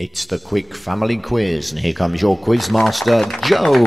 It's the quick family quiz, and here comes your quiz master, Joe.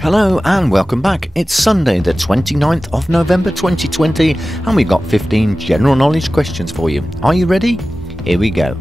Hello and welcome back. It's Sunday, the 29th of November 2020, and we've got 15 general knowledge questions for you. Are you ready? Here we go.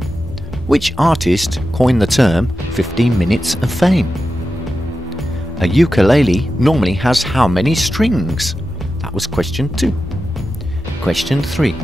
Which artist coined the term 15 minutes of fame? A ukulele normally has how many strings? That was question 2. Question 3.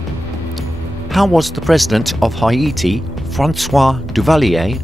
How was the president of Haiti, Francois Duvalier,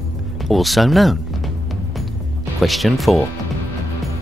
also known? Question 4.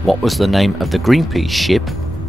What was the name of the Greenpeace ship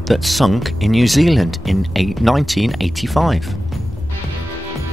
that sunk in New Zealand in 1985?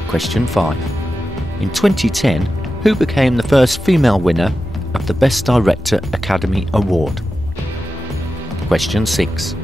Question 5. In 2010, who became the first female winner of the Best Director Academy Award? Question 6.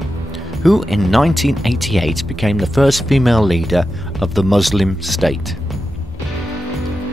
Who in 1988 became the first female leader of the Muslim state?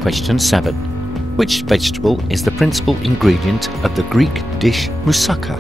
Question 7. Which vegetable is the principal ingredient of the Greek dish moussaka?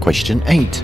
Question 8.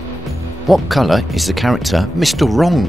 What colour is the character Mr. Wrong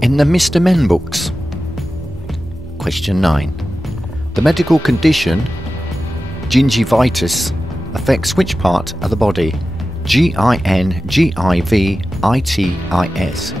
in the Mr. Men books? Question 9. The medical condition gingivitis affects which part of the body? G I N G I V I T I S.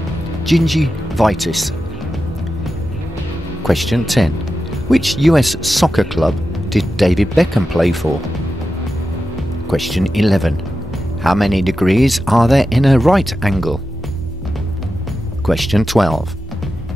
Gingivitis. Question 10. Which US soccer club did David Beckham play for? Question 11. How many degrees are there in a right angle? Question 12.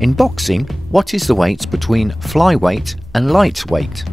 In boxing, what is the weight between flyweight and lightweight?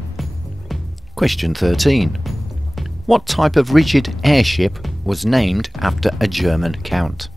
Question 13. What type of rigid airship was named after a German count?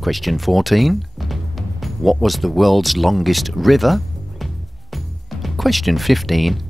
Question 14. What was the world's longest river? Question 15.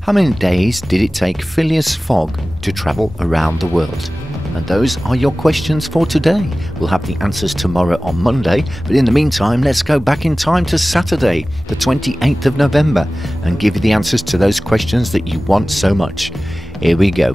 How many days did it take Phileas Fogg to travel around the world? And those are your questions for today. We'll have the answers tomorrow on Monday, but in the meantime, let's go back in time to Saturday, the 28th of November, and give you the answers to those questions that you want so much. Here we go.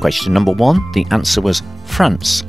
Question number one, the answer was France.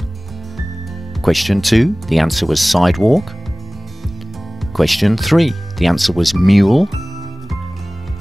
Question two, the answer was sidewalk. Question three, the answer was mule.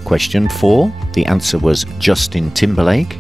Question four, the answer was Justin Timberlake.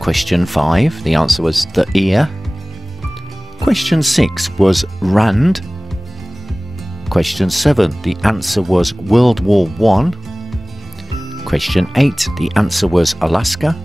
Question 5, the answer was the ear. Question 6 was Rand. Question 7, the answer was World War 1. Question 8, the answer was Alaska.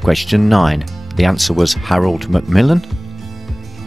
Question 9, the answer was Harold Macmillan.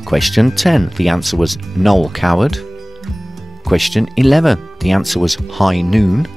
Question 10, the answer was Noel Coward. Question 11, the answer was High Noon.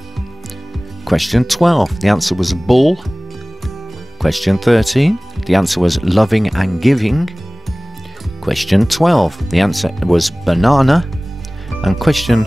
Question 12, the answer was Bull. Question 13, the answer was loving and giving. Question 12, the answer was banana. And question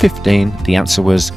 15, the answer was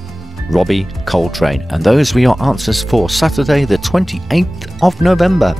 Robbie Coltrane. And those were your answers for Saturday, the 28th of November.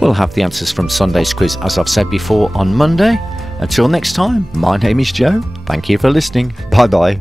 We'll have the answers from Sunday's quiz, as I've said before, on Monday. Until next time, my name is Joe. Thank you for listening. Bye bye.